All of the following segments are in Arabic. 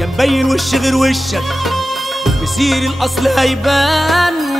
يا مبين وش غير وشك مسير الأصل هيبان.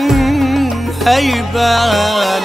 هيبان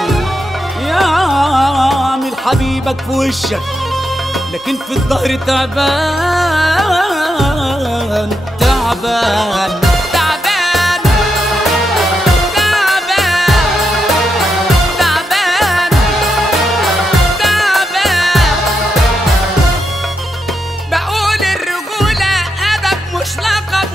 يا عامل حبيبك في وشك لكن في الظهر تعبان تعبان.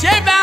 Sheba!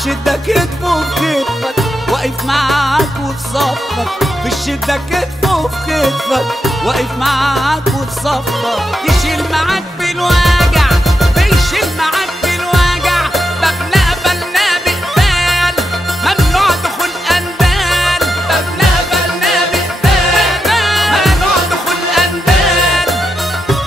الشدة كتفه في كتفك واقف معاك وفي صفك في الشدة كتفه في كتفك واقف معاك وفي صفك يشيل معاك بالوجع. بيشيل معاك بالوجع. باب نقبلنا بقبال ممنوع دخول أندال. باب نقبلنا بقبال ممنوع دخول أندال.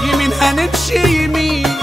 يمين هنمشي يمين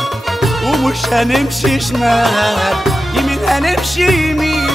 ومش هنمشي شمال. هنمشي يمين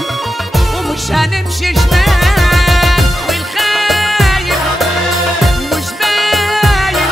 ومش هنمشي شمال والخايف مش باين.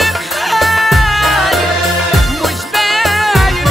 الخايف مش باين.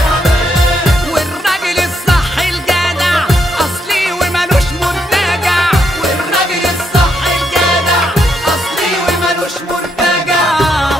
والراجل الصح الجدع أصلي ومالوش مرتجع. والراجل الصح الجدع أصلي ومالوش مرتجع.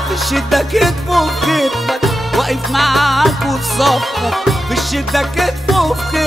في الشدة كتفه في كتفك واقف معاك وفي صفك. في الشدة كتفه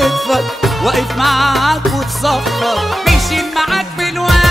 في كتفك واقف معاك صفك بيشيل معاك بالوجع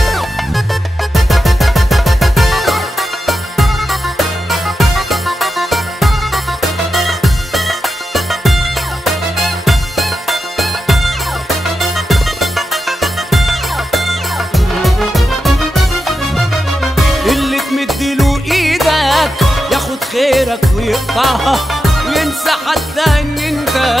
خيرك ويقطعها وينسى حتى إن أنت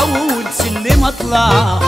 أول سلم اطلعها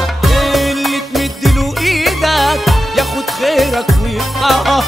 اللي تمدله إيدك ياخد خيرك ويقطعها